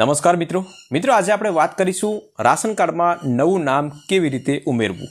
નમસ્કાર મિત્રો. મિત્રો, આજે આપણે વાત કરીશું રાશન કાર્ડમાં નવું નામ કેવી રીતે ઉમેરવું.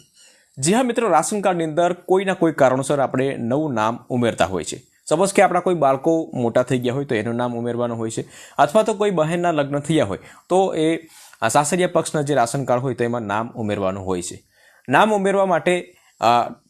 જી હા મિત્રો, રાશન કાર્ડની અંદર કોઈના કોઈ કારણોસર આપણે નવું નામ ઉમેરતા હોય છે. સપોઝ કે આપણા કોઈ બાળકો મોટા થઈ ગયા હોય તો એનું નામ ઉમેરવાનું હોય છે. અથવા તો કોઈ બહેનના લગ્ન થયા હોય તો એ સાસરિયા પક્ષના જે રાશન કાર્ડ હોય તો એમાં નામ ઉમેરવાનું હોય છે. નામ ઉમેરવા માટે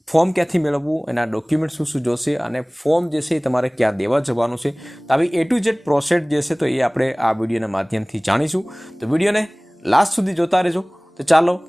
ફોર્મ ક્યાંથી મેળવવું, એના ડોક્યુમેન્ટ શું શું જોશે અને ફોર્મ જે છે એ તમારે ક્યાં દેવા જવાનું છે. તો આવી એ ટુ જેડ પ્રોસેસ જે છે તો એ આપણે આ વિડીયોના માધ્યમથી જાણીશું. તો વિડીયોને લાસ્ટ સુધી જોતા રહેજો. તો ચાલો,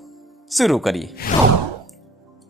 શરૂ કરીએ.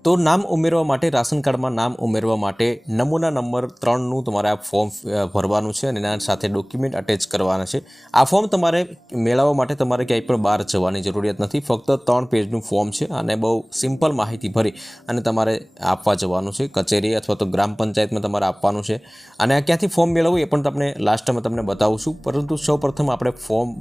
તો નામ ઉમેરવા માટે રાશન કાર્ડમાં નામ ઉમેરવા માટે નમૂના નંબર ત્રણનું તમારે આ ફોર્મ ભરવાનું છે અને એના સાથે ડોક્યુમેન્ટ અટેચ કરવાના છે. આ ફોર્મ તમારે મેળવવા માટે તમારે ક્યાંય પણ બહાર જવાની જરૂરિયાત નથી. ફક્ત ત્રણ પેજનું ફોર્મ છે અને બહુ સિમ્પલ માહિતી ભરી અને તમારે આપવા જવાનું છે. કચેરી અથવા તો ગ્રામ પંચાયતમાં તમારે આપવાનું છે. અને આ ક્યાંથી ફોર્મ મેળવવું એ પણ તમને લાસ્ટમાં તમને બતાવું છું. પરંતુ સૌપ્રથમ આપણે ફોર્મ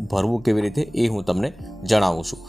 ભરવું કેવી રીતે એ હું તમને જણાવું છું.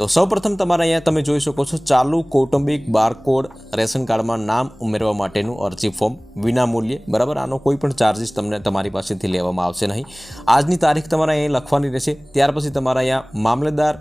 તો સૌપ્રથમ તમારે અહીંયા તમે જોઈ શકો છો, ચાલુ કૌટુંબિક બારકોડ રેશન કાર્ડમાં નામ ઉમેરવા માટેનું અરજી ફોર્મ વિનામૂલ્યે. બરાબર? આનો કોઈ પણ ચાર્જિસ તમને તમારી પાસેથી લેવામાં આવશે નહીં. આજની તારીખ તમારે અહીંયા લખવાની રહેશે. ત્યાર પછી તમારા અહીંયા મામલેદાર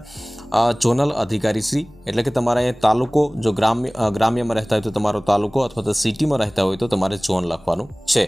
ઝોનલ અધિકારી શ્રી, એટલે કે તમારા અહીંયા તાલુકો, જો ગ્રામ્ય ગ્રામ્યમાં રહેતા હોય તો તમારો તાલુકો અથવા તો સિટીમાં રહેતા હોય તો તમારે ઝોન લખવાનું છે.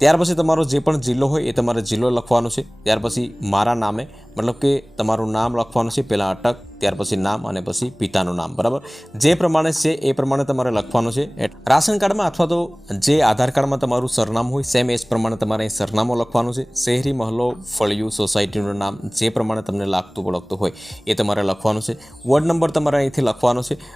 ત્યાર પછી તમારો જે પણ જિલ્લો હોય એ તમારે જિલ્લો લખવાનો છે. ત્યાર પછી મારા નામે મતલબ કે તમારું નામ લખવાનું છે, પહેલાં અટક, ત્યાર પછી નામ અને પછી પિતાનું નામ, બરાબર? જે પ્રમાણે છે, એ પ્રમાણે તમારે લખવાનું છે. રાશન કાર્ડમાં અથવા તો જે આધાર કાર્ડમાં તમારું સરનામું હોય સેમ એ જ પ્રમાણે તમારે અહીં સરનામું લખવાનું છે. શહેરી મહલો, ફળિયું સોસાયટીનું નામ, જે પ્રમાણે તમને લાગતું પડકતું હોય, એ તમારે લખવાનું છે. વોર્ડ નંબર તમારે અહીંથી લખવાનો છે.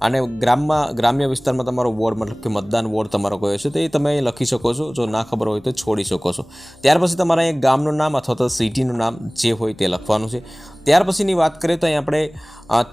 અને ગ્રામમાં, ગ્રામ્ય વિસ્તારમાં તમારો વોર્ડ, મતલબ કે મતદાન વોર્ડ તમારો કયો છે, તો એ તમે લખી શકો છો. જો ના ખબર હોય તો છોડી શકો છો. ત્યાર પછી તમારે અહીં ગામનું નામ અથવા તો સિટીનું નામ જે હોય તે લખવાનું છે. ત્યાર પછીની વાત કરીએ તો અહીં આપણે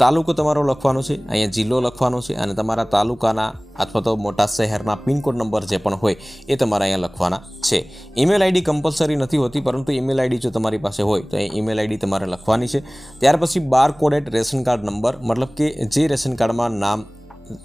તાલુકો તમારો લખવાનો છે, અહીંયા જિલ્લો લખવાનો છે અને તમારા તાલુકાના અથવા તો મોટા શહેરના પિનકોડ નંબર જે પણ હોય એ તમારે અહીંયા લખવાના છે. ઈમેલ આઈડી કમ્પલસરી નથી હોતી, પરંતુ ઈમેલ આઈડી જો તમારી પાસે હોય તો એ ઈમેલ આઈડી તમારે લખવાની છે. ત્યાર પછી bar coded ration card number, મતલબ કે જે રેશન કાર્ડમાં નામ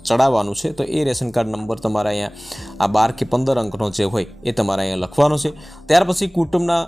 ચડાવવાનું છે, તો એ રેશન કાર્ડ નંબર તમારે અહીંયા, આ બાર કે પંદર અંકનો જે હોય, એ તમારે અહીંયા લખવાનો છે. ત્યાર પછી કુટુંબના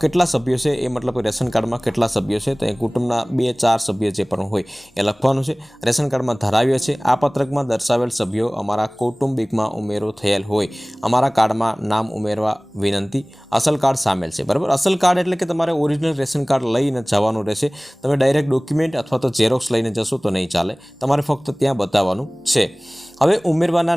કેટલા સભ્યો છે, એ મતલબ રેશન કાર્ડમાં કેટલા સભ્યો છે, તો એ કુટુંબના બે, ચાર સભ્ય જે પણ હોય, એ લખવાનું છે. રેશન કાર્ડમાં ધરાવ્યો છે, આ પત્રકમાં દર્શાવેલ સભ્યો અમારા કૌટુંબિકમાં ઉમેરો થયેલ હોય, અમારા કાર્ડમાં નામ ઉમેરવા વિનંતી, અસલ કાર્ડ સામેલ છે, બરાબર? અસલ કાર્ડ એટલે કે તમારે ઓરિજિનલ રેશન કાર્ડ લઈને જવાનું રહેશે, તમે ડાયરેક્ટ ડોક્યુમેન્ટ અથવા તો ઝેરોક્સ લઈને જશો તો નહીં ચાલે, તમારે ફક્ત ત્યાં બતાવવાનું છે. હવે ઉમેરવાના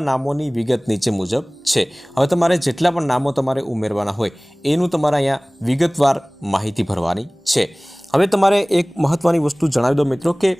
નામોની વિગત નીચે મુજબ છે. હવે તમારે જેટલા પણ નામો તમારે ઉમેરવાના હોય, એનું તમારે અહીંયા વિગતવાર માહિતી ભરવાની છે. હવે તમારે એક મહત્ત્વની વસ્તુ જણાવી દો મિત્રો કે,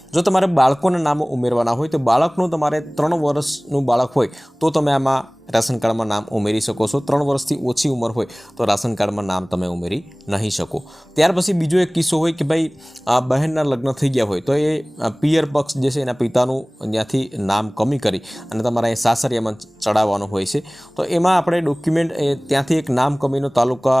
જો તમારે બાળકોના નામો ઉમેરવાના હોય, તો બાળકનું તમારે ત્રણ વર્ષનું બાળક હોય, તો તમે આમાં રાશન કાર્ડમાં નામ ઉમેરી શકો છો. ત્રણ વર્ષથી ઓછી ઉંમર હોય તો રાશન કાર્ડમાં નામ તમે ઉમેરી નહીં શકો. ત્યાર પછી બીજો એક કિસ્સો હોય કે ભાઈ, આ બહેનના લગ્ન થઈ ગયા હોય તો એ પિયર પક્ષ જે છે એના પિતાનું ત્યાંથી નામ કમી કરી અને તમારા એ સાસરિયામાં ચડાવવાનું હોય છે. તો એમાં આપણે ડોક્યુમેન્ટ ત્યાંથી એક નામ કમીનો તાલુકા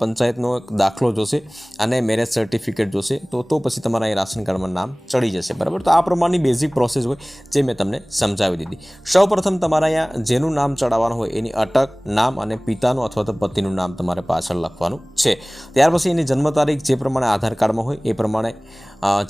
પંચાયતનો એક દાખલો જોશે અને મેરેજ સર્ટિફિકેટ જોશે. તો તો પછી તમારા એ રાશન કાર્ડમાં નામ ચડી જશે. બરાબર? તો આ પ્રમાણની બેઝિક પ્રોસેસ હોય જે મેં તમને સમજાવી દીધી. સૌપ્રથમ તમારા અહીંયા જેનું નામ ચડાવવાનું હોય એની અટક નામ અને પિતાનું અથવા તો પતિનું નામ તમારે પાછળ લખવાનું છે. ત્યાર પછી એની જન્મ તારીખ જે પ્રમાણે આધાર કાર્ડમાં હોય એ પ્રમાણે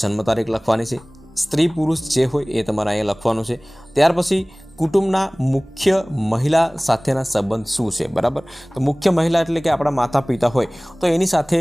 જન્મ તારીખ લખવાની છે. સ્ત્રી પુરુષ જે હોય એ તમારે અહીંયા લખવાનું છે. ત્યાર પછી કુટુંબના મુખ્ય મહિલા સાથેના સંબંધ શું છે? બરાબર? તો મુખ્ય મહિલા એટલે કે આપણા માતા પિતા હોય. તો એની સાથે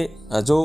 જો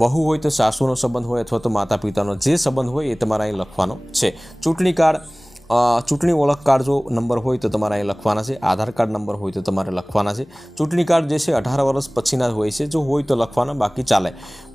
વહુ હોય તો સાસુનો સંબંધ હોય અથવા તો માતા પિતાનો જે સંબંધ હોય એ તમારે અહીં લખવાનો છે. ચૂંટણી કાર્ડ ચૂંટણી ઓળખ કાર્ડ જો નંબર હોય તો તમારે અહીં લખવાના છે. આધાર કાર્ડ નંબર હોય તો તમારે લખવાના છે. ચૂંટણી કાર્ડ જે છે, અઢાર વર્ષ પછીના હોય છે. જો હોય તો લખવાના, બાકી ચાલે.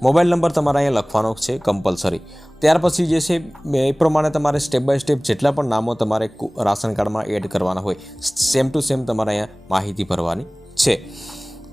મોબાઈલ નંબર તમારે અહીંયા લખવાનો છે કમ્પલસરી. ત્યાર પછી જે છે એ પ્રમાણે તમારે સ્ટેપ બાય સ્ટેપ જેટલા પણ નામો તમારે રાશન કાર્ડમાં એડ કરવાના હોય, સેમ ટુ સેમ તમારે અહીંયા માહિતી ભરવાની છે.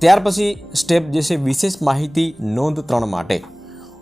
ત્યાર પછી સ્ટેપ જે છે, વિશેષ માહિતી નોંધ ત્રણ માટે.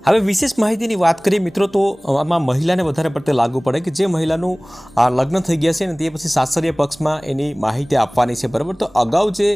હવે વિશેષ માહિતીની વાત કરીએ મિત્રો તો આમાં મહિલાને વધારે પડતે લાગુ પડે કે જે મહિલાનું આ, લગ્ન થઈ ગયા છે ને તે પછી સાસરીય પક્ષમાં એની માહિતી આપવાની છે બરાબર? તો અગાઉ જે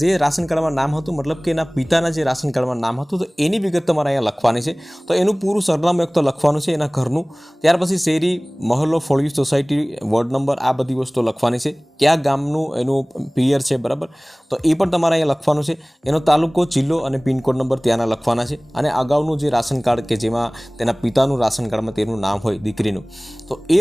જે રાશન કાર્ડમાં નામ હતું મતલબ કે એના પિતાના જે રાશન કાર્ડમાં નામ હતું તો એની વિગત તમારે અહીંયા લખવાની છે. તો એનું પૂરું સરનામું એક તો લખવાનું છે એના ઘરનું. ત્યાર પછી શેરી મહોલ્લો ફળિયું સોસાયટી વોર્ડ નંબર આ બધી વસ્તુઓ લખવાની છે. કયા ગામનું એનું પિયર છે બરાબર? તો એ પણ તમારે અહીંયા લખવાનું છે. એનો તાલુકો જિલ્લો અને પિનકોડ નંબર ત્યાંના લખવાના છે. અને અગાઉનું જે રાશન કાર્ડ કે જેમાં તેના પિતાનું રાશન કાર્ડમાં તેનું નામ હોય દીકરીનું. તો એ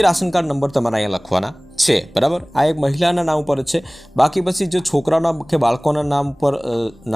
રાશન કાર્ડ નંબર તમારે અહીંયા લખવાના છે. બરાબર? આ એક મહિલાના નામ ઉપર છે. બાકી પછી જો છોકરાના કે બાળકોના નામ પર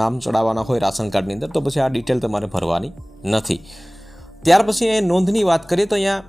નામ ચડાવવાના હોય રાશન કાર્ડની અંદર, તો પછી આ ડિટેલ તમારે ભરવાની નથી. ત્યાર પછી એ નોંધની વાત કરીએ તો અહીંયા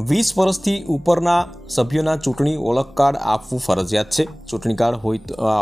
વીસ વર્ષથી ઉપરના સભ્યોના ચૂંટણી ઓળખ કાર્ડ આપવું ફરજિયાત છે. ચૂંટણી કાર્ડ હોય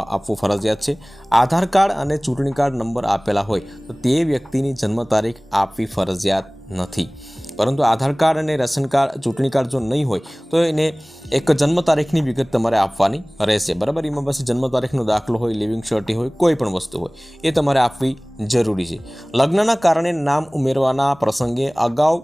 આપવું ફરજિયાત છે. આધાર કાર્ડ અને ચૂંટણી કાર્ડ નંબર આપેલા હોય તો તે વ્યક્તિની જન્મ તારીખ આપવી ફરજિયાત નથી. પરંતુ આધાર કાર્ડ અને રેશન કાર્ડ, ચૂંટણી કાર્ડ જો નહીં હોય તો એને એક જન્મ તારીખની વિગત તમારે આપવાની રહેશે. બરાબર? એમાં પાસે જન્મ તારીખનો દાખલો હોય, લિવિંગ સર્ટી હોય, કોઈ પણ વસ્તુ હોય, એ તમારે આપવી જરૂરી છે. લગ્નના કારણે નામ ઉમેરવાના પ્રસંગે અગાઉ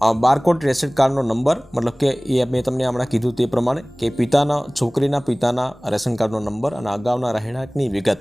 બારકોડ રેશન કાર્ડનો નંબર, મતલબ કે એ મેં તમને હમણાં કીધું તે પ્રમાણે, કે પિતાના, છોકરીના પિતાના રેશન કાર્ડનો નંબર અને અગાઉના રહેણાંકની વિગત.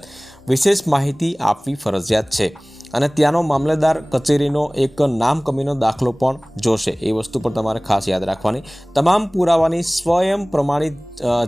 વિશેષ માહિતી આપવી ફરજિયાત છે. અને ત્યાંનો મામલેદાર કચેરીનો એક નામ કમીનો દાખલો પણ જોશે. એ વસ્તુ પણ તમારે ખાસ યાદ રાખવાની. તમામ પુરાવાની સ્વયં પ્રમાણિત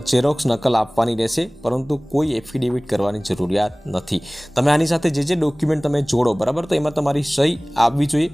ઝેરોક્સ નકલ આપવાની રહેશે, પરંતુ કોઈ એફિડેવિટ કરવાની જરૂરિયાત નથી. તમે આની સાથે જે જે ડોક્યુમેન્ટ તમે જોડો, બરાબર? તો એમાં તમારી સહી આવવી જોઈએ.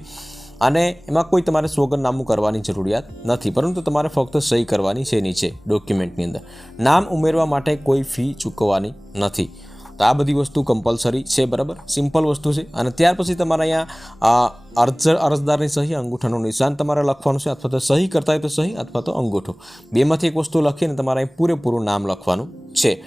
અને એમાં કોઈ તમારે સોગંદનામું કરવાની જરૂરિયાત નથી, પરંતુ તમારે ફક્ત સહી કરવાની છે નીચે ડોક્યુમેન્ટની અંદર. નામ ઉમેરવા માટે કોઈ ફી ચૂકવવાની નથી. તો આ બધી વસ્તુ કમ્પલસરી છે, બરાબર? સિમ્પલ વસ્તુ છે. અને ત્યાર પછી તમારે અહીંયા અરજ, અરજદારની સહી, અંગૂઠાનું નિશાન તમારે લખવાનું છે, અથવા તો સહી કરતા હોય તો સહી, અથવા તો અંગૂઠો. બેમાંથી એક વસ્તુ લખીને તમારે અહીં પૂરેપૂરું નામ લખવાનું છે.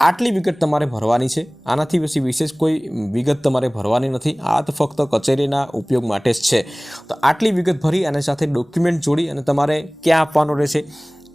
આટલી વિગત તમારે ભરવાની છે. આનાથી પછી વિશેષ કોઈ વિગત તમારે ભરવાની નથી. આ તો ફક્ત કચેરીના ઉપયોગ માટે જ છે. તો આટલી વિગત ભરી અને સાથે ડોક્યુમેન્ટ જોડી અને તમારે ક્યાં આપવાનો રહેશે?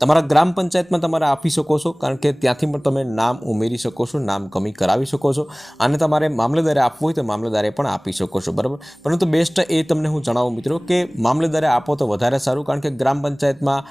તમારા ગ્રામ પંચાયતમાં તમારે આપી શકો છો, કારણ કે ત્યાંથી પણ તમે નામ ઉમેરી શકો છો, નામ કમી કરાવી શકો છો, અને તમારે મામલેદારે આપવું હોય તો મામલેદારે પણ આપી શકો છો, બરાબર? પરંતુ બેસ્ટ એ તમને હું જણાવું મિત્રો કે મામલેદારે આપો તો વધારે સારું, કારણ કે ગ્રામ પંચાયતમાં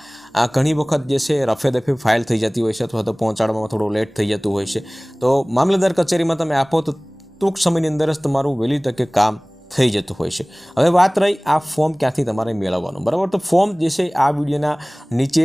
ઘણી વખત જે છે રફે દફે ફાઇલ થઈ જતી હોય છે, અથવા તો પહોંચાડવામાં થોડું લેટ થઈ જતું હોય છે. તો મામલેદાર કચેરીમાં તમે આપો તો ટૂંક સમયની અંદર જ તમારું વહેલી તકે કામ થઈ જતું હોય છે. હવે વાત રહી આ ફોર્મ ક્યાંથી તમારે મેળવવાનું. બરાબર? તો ફોર્મ જે છે આ વિડીયોના નીચે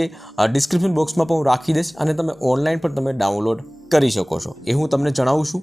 ડિસ્ક્રિપ્શન બોક્સમાં પણ હું રાખી દઈશ અને તમે ઓનલાઈન પણ તમે ડાઉનલોડ કરી શકો છો. એ હું તમને જણાવું છું.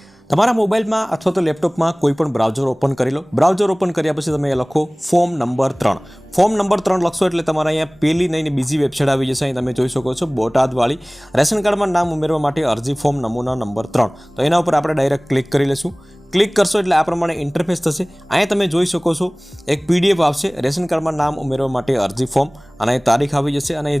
તમારા મોબાઈલમાં અથવા તો લેપટોપમાં કોઈ પણ બ્રાઉઝર ઓપન કરી લો. બ્રાઉઝર ઓપન કર્યા પછી તમે લખો ફોર્મ નંબર ત્રણ. ફોર્મ નંબર ત્રણ લખશો એટલે તમારે અહીંયા પેલી નહીં બીજી વેબસાઇટ આવી જશે. અહીં તમે જોઈ શકો છો બોટાદવાળી. રેશન કાર્ડમાં નામ ઉમેરવા માટે અરજી ફોર્મ નમૂના નંબર ત્રણ. તો એના ઉપર આપણે ડાયરેક્ટ ક્લિક કરી લઈશું. ક્લિક કરશો એટલે આ પ્રમાણે ઇન્ટરફેસ થશે. અહીંયા તમે જોઈ શકો છો, એક પીડીએફ આવશે. રેશન કાર્ડમાં નામ ઉમેરવા માટે અરજી ફોર્મ. અને તારીખ આવી જશે અને એ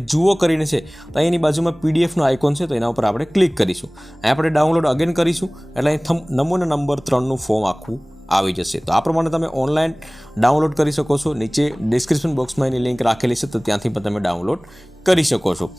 જુઓ કરીને છે. તો અહીંની બાજુમાં પીડીએફનું આઇકોન છે, તો એના ઉપર આપણે ક્લિક કરીશું. અહીં આપણે ડાઉનલોડ અગેન કરીશું. એટલે અહીં નમૂના નંબર ત્રણનું ફોર્મ આખું આવી જશે. તો આ પ્રમાણે તમે ઓનલાઈન ડાઉનલોડ કરી શકો છો. નીચે ડિસ્ક્રિપ્શન બોક્સમાં એની લિંક રાખેલી છે, તો ત્યાંથી પણ તમે ડાઉનલોડ કરી શકો છો.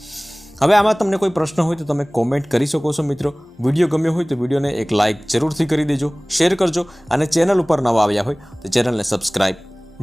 હવે આમાં તમને કોઈ પ્રશ્ન હોય તો તમે કોમેન્ટ કરી શકો છો મિત્રો. વીડિયો ગમ્યો હોય તો વિડીયોને એક લાઇક જરૂરથી કરી દેજો શેર કરજો અને ચેનલ ઉપર નવા આવ્યા હોય તો ચેનલને સબસ્ક્રાઈબ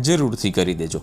જરૂરથી કરી દેજો.